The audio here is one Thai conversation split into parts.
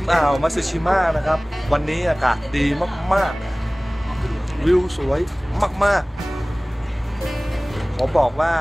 ริมอ่าวมาซึชิมะนะครับ วันนี้อากาศดีมากๆ วิวสวยมากๆ ขอบอกว่า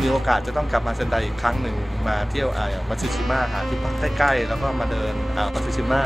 มีโอกาสจะต้องกลับมาเซนไดอีกครั้งหนึ่งมาเที่ยวอ่าวมาซึชิมะหาที่พักใกล้ๆ แล้วก็มาเดินอ่าวมาซึชิมะ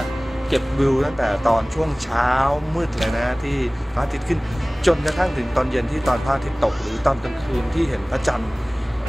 เก็บวิวตั้งแต่ตอนช่วงเช้ามืดเลยนะที่พระอาทิตย์ขึ้นจนกระทั่งถึงตอนเย็นที่ตอนพระอาทิตย์ตก หรือตอนกลางคืนที่เห็นพระจันทร์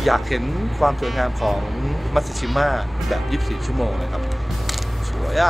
อยากเห็นความสวยงามของมัตสึชิมะแบบ 24 ชั่วโมงเลยครับ สวย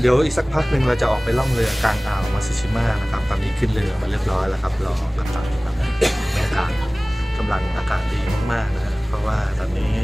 เดี๋ยวอีกสักพักหนึ่งเราจะออกไปล่องเรือกลางอ่าวมาซูชิมะนะครับ ตอนนี้ขึ้นเรือมาเรียบร้อยแล้วครับ รอกัปตันครับบรรยากาศกำลังอากาศดีมากๆนะเพราะว่าตอนนี้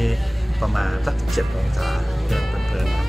ประมาณสักเจ็ดองศาเดินเพลินๆครับ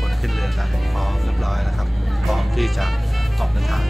คนขึ้นเรือกันพร้อมเรียบร้อยแล้วครับ พร้อมที่จะออกเดินทาง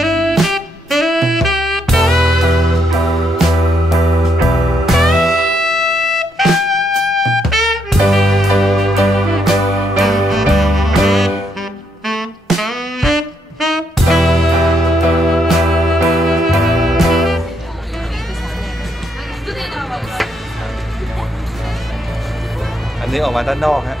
นี้ออกมาด้านนอกฮะ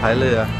ท้ายเรือ「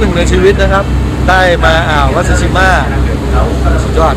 หนึ่งในชีวิตนะครับ ได้มาอ่าววัดซูชิมาสุดยอด